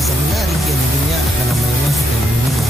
pembahasan menarik yang tentunya akan namanya ke minggu.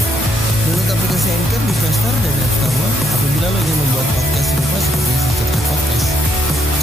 Download aplikasi Anchor di Play dan App Store apabila lo ingin membuat podcast serupa seperti Secret Podcast.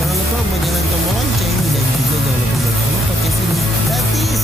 Jangan lupa buat nyalain tombol lonceng dan juga jangan lupa buat follow podcast ini gratis.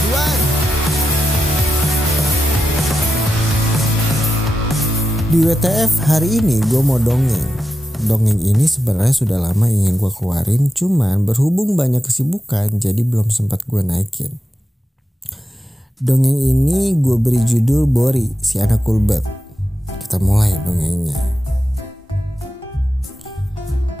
Duan! Di WTF hari ini gue mau dongeng. Dongeng ini sebenarnya sudah lama ingin gue keluarin, cuman berhubung banyak kesibukan jadi belum sempat gue naikin. Dongeng ini gue beri judul Bori, si anak kulbet. Kita mulai dongengnya.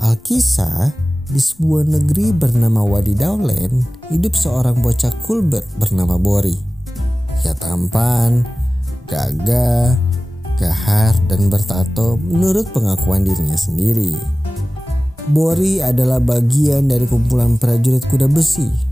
Alkisah, di sebuah negeri bernama Wadi Daulen, hidup seorang bocah kulbet bernama Bori. Ia tampan, gagah, gahar, dan bertato menurut pengakuan dirinya sendiri. Bori adalah bagian dari kumpulan prajurit kuda besi.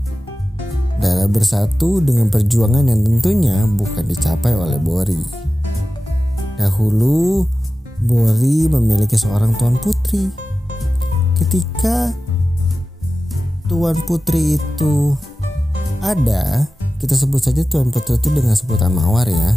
Darah bersatu dengan perjuangan yang tentunya bukan dicapai oleh Bori. Dahulu, Bori memiliki seorang tuan putri. Ketika tuan putri itu ada, kita sebut saja tuan putri itu dengan sebutan Mawar ya.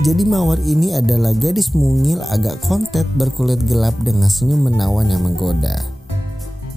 Jadi Mawar ini adalah gadis mungil agak kontet berkulit gelap dengan senyum menawan yang menggoda.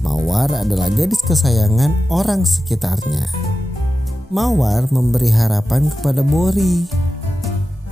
Mawar adalah gadis kesayangan orang sekitarnya. Mawar memberi harapan kepada Bori.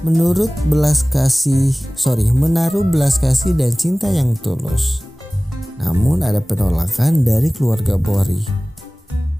Menurut belas kasih, sorry, menaruh belas kasih dan cinta yang tulus. Namun ada penolakan dari keluarga Bori.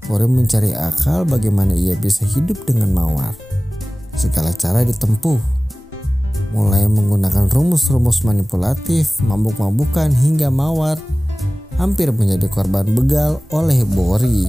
Bori mencari akal bagaimana ia bisa hidup dengan Mawar. Segala cara ditempuh, mulai menggunakan rumus-rumus manipulatif, mabuk-mabukan hingga Mawar hampir menjadi korban begal oleh Bori.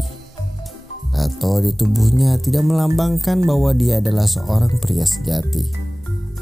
Tato di tubuhnya tidak melambangkan bahwa dia adalah seorang pria sejati,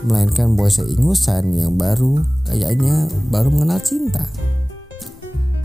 melainkan bocah ingusan yang baru kayaknya baru mengenal cinta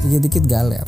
dikit-dikit galer.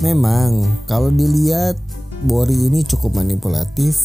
Memang kalau dilihat Bori ini cukup manipulatif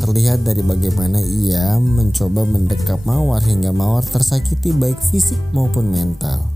terlihat dari bagaimana ia mencoba mendekap Mawar hingga Mawar tersakiti baik fisik maupun mental.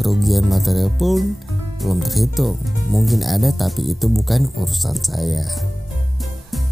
Kerugian material pun belum terhitung. Mungkin ada tapi itu bukan urusan saya.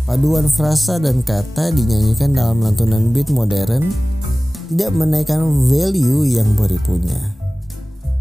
Paduan frasa dan kata dinyanyikan dalam lantunan beat modern tidak menaikkan value yang Bori punya.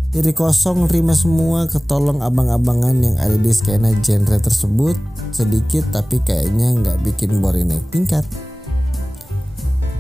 Diri kosong nerima semua ketolong abang-abangan yang ada di skena genre tersebut sedikit tapi kayaknya nggak bikin Bori naik tingkat.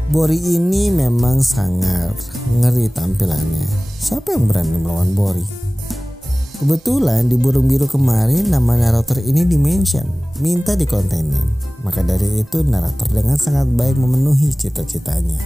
Bori ini memang sangat ngeri tampilannya. Siapa yang berani melawan Bori? Kebetulan di Burung Biru kemarin nama narator ini dimention, minta dikontenin. Maka dari itu narator dengan sangat baik memenuhi cita-citanya.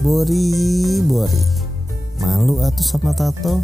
Bori, Bori, Malu atuh sama tato?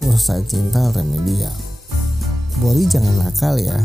Urusan cinta remedial. Bori jangan nakal ya.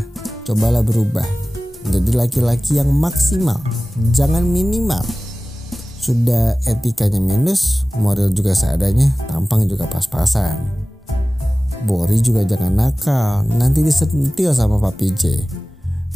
Cobalah berubah. Menjadi laki-laki yang maksimal. Jangan minimal. Sudah etikanya minus, moral juga seadanya, tampang juga pas-pasan. Bori juga jangan nakal, nanti disentil sama Papi J.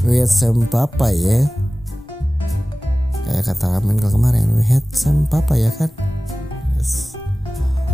Lihat sem papa ya. Kayak kata Ramen kemarin, we had papa ya kan? Yes.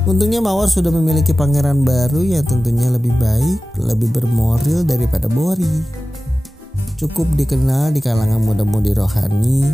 Untungnya Mawar sudah memiliki pangeran baru yang tentunya lebih baik, lebih bermoral daripada Bori. Cukup dikenal di kalangan muda-mudi rohani,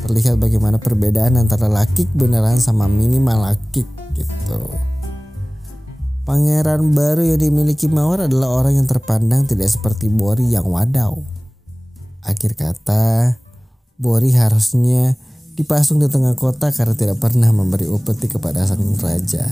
terlihat bagaimana perbedaan antara laki beneran sama minimal laki gitu. Pangeran baru yang dimiliki Mawar adalah orang yang terpandang tidak seperti Bori yang wadau. Akhir kata, Bori harusnya dipasung di tengah kota karena tidak pernah memberi upeti kepada sang raja.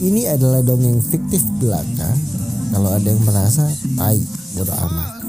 Ini adalah dongeng fiktif belaka. Kalau ada yang merasa, tai, bodo amat.